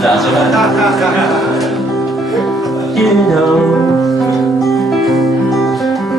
That's right. You know,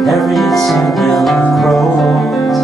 everything will grow old.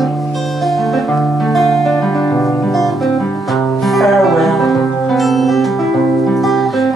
Farewell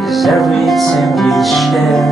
is everything we share.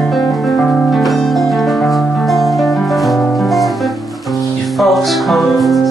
You folks called,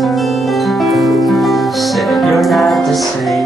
said you're not the same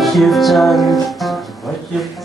what you've done, what you've,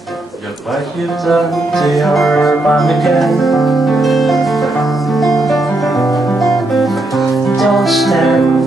what you've done to your mom again. Don't stand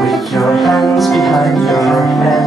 with your hands behind your head.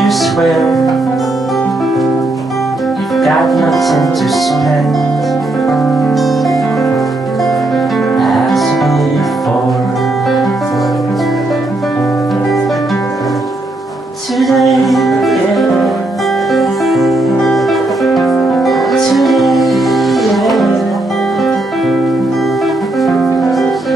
You swear Today,